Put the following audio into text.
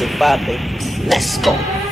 and five babies. Let's go.